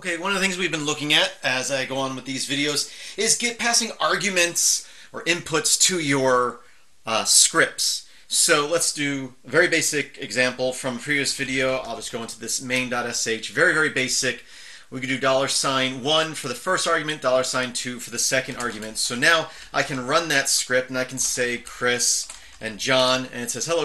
Okay, one of the things we've been looking at as I go on with these videos is get passing arguments or inputs to your uh, scripts. So let's do a very basic example from a previous video. I'll just go into this main.sh, very, very basic. We could do dollar sign one for the first argument, dollar sign two for the second argument. So now I can run that script and I can say Chris and John, and it says, hello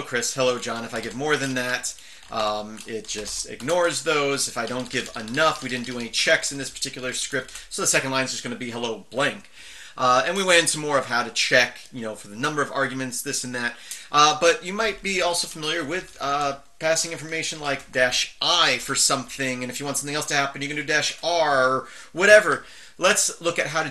Chris, hello John. If I give more than that, um, it just ignores those. If I don't give enough, we didn't do any checks in this particular script, so the second line is just going to be hello blank. Uh, and we went into more of how to check, you know, for the number of arguments, this and that. Uh, but you might be also familiar with uh, passing information like dash i for something, and if you want something else to happen, you can do dash r or whatever. Let's look at how to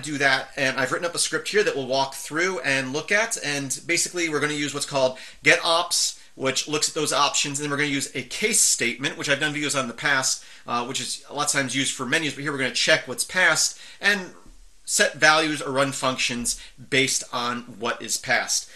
do that, and I've written up a script here that we'll walk through and look at, and basically we're going to use what's called getopts which looks at those options. And then we're going to use a case statement, which I've done videos on in the past, uh, which is a lot of times used for menus, but here we're going to check what's passed and set values or run functions based on what is passed.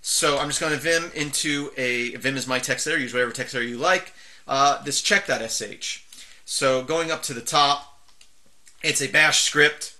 So I'm just going to vim into a, vim is my text editor, use whatever text editor you like, uh, this check.sh. So going up to the top, it's a bash script,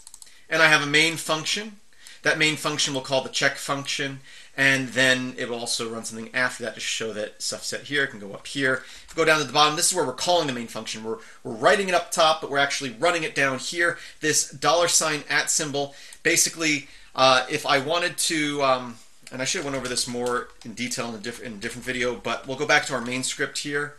and I have a main function. That main function we'll call the check function, and then it will also run something after that to show that stuff set here. Can go up here. If you go down to the bottom, this is where we're calling the main function. We're, we're writing it up top, but we're actually running it down here. This dollar sign at symbol, basically, uh, if I wanted to, um, and I should have went over this more in detail in a, diff in a different video, but we'll go back to our main script here.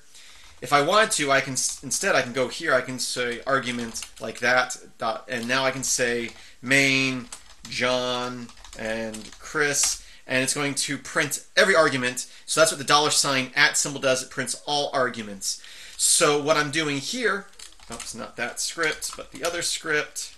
If I wanted to, I can instead I can go here. I can say argument like that, dot, and now I can say main John and Chris, and it's going to print every argument. So that's what the dollar sign at symbol does. It prints all arguments. So what I'm doing here, oops, not that script, but the other script,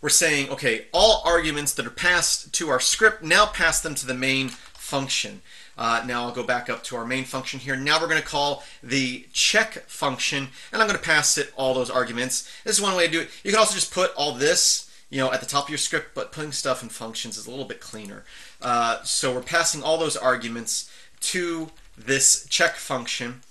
we're saying, okay, all arguments that are passed to our script, now pass them to the main function. Uh, now I'll go back up to our main function here. Now we're going to call the check function, and I'm going to pass it all those arguments. This is one way to do it. You can also just put all this you know, at the top of your script, but putting stuff in functions is a little bit cleaner. Uh, so we're passing all those arguments to this check function.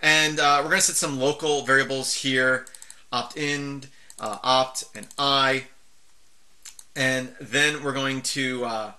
And uh, we're going to set some local variables here, OPTIND, uh, opt, and i. And then we're going to uh,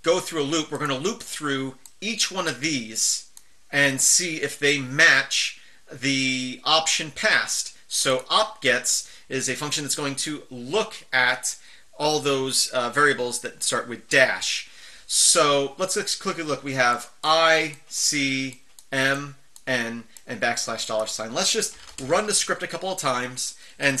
go through a loop. We're going to loop through each one of these and see if they match the option passed. So opt gets is a function that's going to look at all those uh, variables that start with dash. So let's, let's quickly look. We have I, C, M, N, and backslash dollar sign. Let's just run the script a couple of times and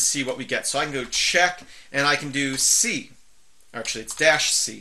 see what we get. So I can go check and I can do C. Actually, it's dash C.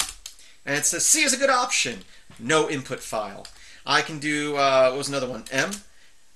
And it says C is a good option. No input file. I can do, uh, what was another one? M.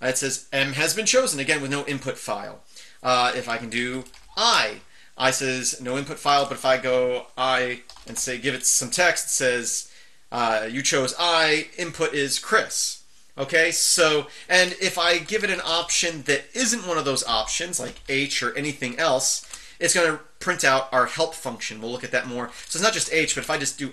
It says M has been chosen, again with no input file. Uh, if I can do I, I says no input file, but if I go I and say give it some text, it says uh, you chose I, input is Chris. Okay, so, and if I give it an option that isn't one of those options, like H or anything else, it's going to print out our help function. We'll look at that more. So it's not just H, but if I just do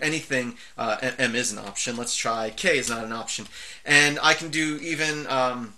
anything, uh, M is an option. Let's try K is not an option. And I can do even, um,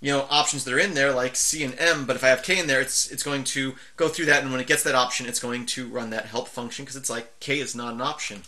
you know options that are in there like C and M but if I have K in there it's it's going to go through that and when it gets that option it's going to run that help function because it's like K is not an option.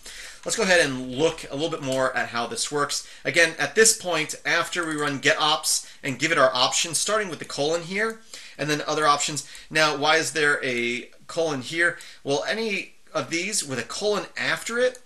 Let's go ahead and look a little bit more at how this works. Again at this point after we run getopts and give it our options starting with the colon here and then other options. Now why is there a colon here? Well any of these with a colon after it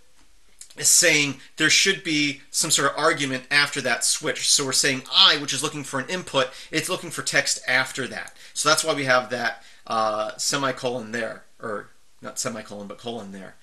is saying there should be some sort of argument after that switch. So we're saying I, which is looking for an input, it's looking for text after that. So that's why we have that uh, semicolon there, or not semicolon, but colon there.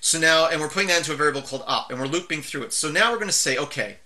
So now, and we're putting that into a variable called op, and we're looping through it. So now we're going to say, okay,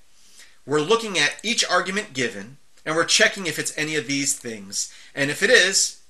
we're looking at each argument given, and we're checking if it's any of these things. And if it is,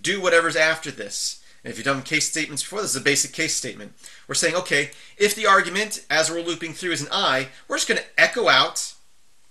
do whatever's after this. And if you've done case statements before, this is a basic case statement. We're saying, okay, if the argument, as we're looping through, is an I, we're just going to echo out,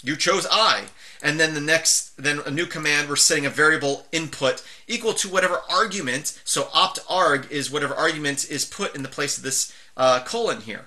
you chose I. And then the next, then a new command, we're setting a variable input equal to whatever argument. So opt arg is whatever argument is put in the place of this uh, colon here.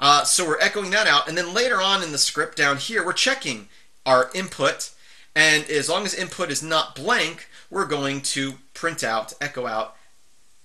Uh, so we're echoing that out. And then later on in the script down here, we're checking our input And as long as input is not blank, we're going to print out, echo out,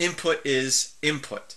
input is input.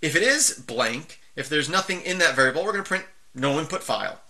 If it is blank, if there's nothing in that variable, we're going to print no input file,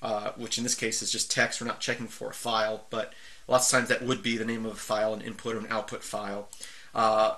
uh, which in this case is just text. We're not checking for a file, but lots of times that would be the name of a file, an input or an output file. Uh,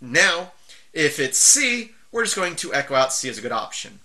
now, if it's C, we're just going to echo out C as a good option.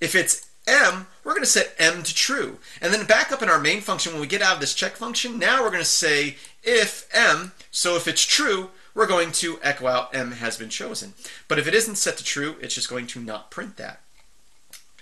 If it's M, we're going to set M to true. And then back up in our main function, when we get out of this check function, now we're going to say if M, so if it's true, we're going to echo out M has been chosen. But if it isn't set to true, it's just going to not print that.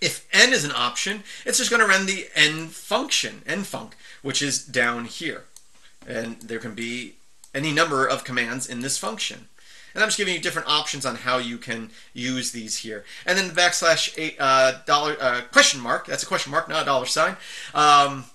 If n is an option, it's just going to run the n function, nfunc, which is down here. And there can be any number of commands in this function. And I'm just giving you different options on how you can use these here. And then backslash eight, uh, dollar uh, question mark, that's a question mark, not a dollar sign. Um,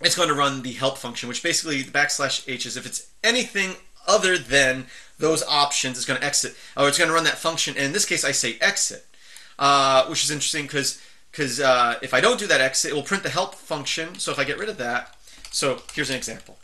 it's going to run the help function, which basically the backslash h is if it's anything other than those options, it's going to exit, or it's going to run that function. And in this case, I say exit, uh, which is interesting because because uh, if I don't do that exit, it will print the help function. So if I get rid of that, so here's an example.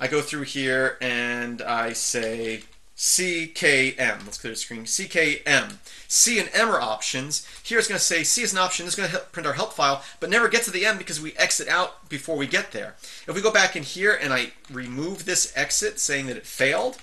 I go through here and I say CKM. Let's clear the screen. CKM. C and M are options. Here it's going to say C is an option. This is going to print our help file, but never get to the M because we exit out before we get there. If we go back in here and I remove this exit saying that it failed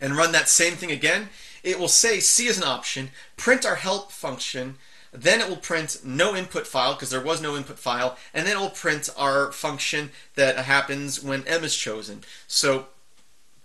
and run that same thing again, it will say C is an option, print our help function, then it will print no input file because there was no input file, and then it will print our function that happens when M is chosen. So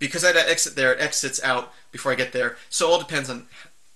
because I had to exit there, it exits out before I get there. So it all depends on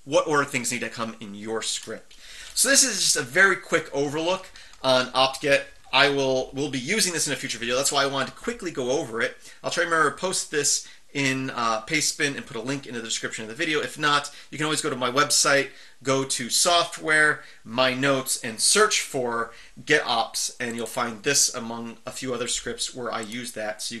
what order things need to come in your script. So this is just a very quick overlook on opt-get. I will will be using this in a future video. That's why I wanted to quickly go over it. I'll try to remember to post this in uh, Pastebin and put a link in the description of the video. If not, you can always go to my website, go to software, my notes, and search for getopts, and you'll find this among a few other scripts where I use that, so you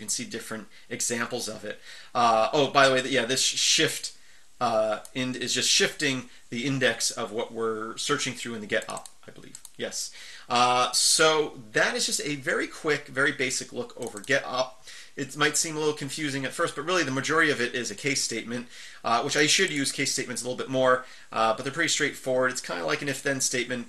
can see different examples of it. Uh, oh, by the way, yeah, this shift uh, is just shifting the index of what we're searching through in the GetOp, I believe. Yes. Uh, so that is just a very quick, very basic look over GetOp. It might seem a little confusing at first, but really the majority of it is a case statement, uh, which I should use case statements a little bit more, uh, but they're pretty straightforward. It's kind of like an if-then statement,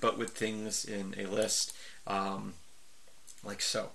but with things in a list, um, like so.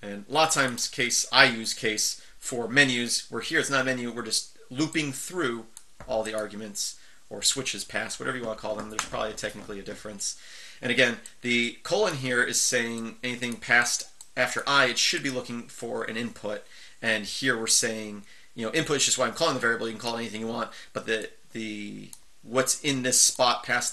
And a lot of times case, I use case for menus, where here it's not a menu, we're just looping through all the arguments or switches past, whatever you want to call them. There's probably technically a difference. And again, the colon here is saying anything past after i, it should be looking for an input. And here we're saying, you know, input is just why I'm calling the variable. You can call it anything you want, but the the what's in this spot past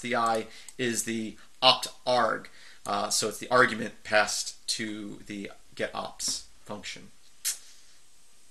the i is the opt arg. Uh, so it's the argument passed to the getopts function.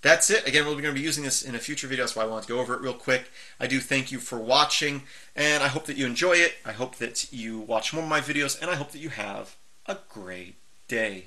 That's it. Again, we're going to be using this in a future video, so I want to go over it real quick. I do thank you for watching, and I hope that you enjoy it. I hope that you watch more of my videos, and I hope that you have a great day.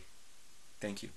Thank you.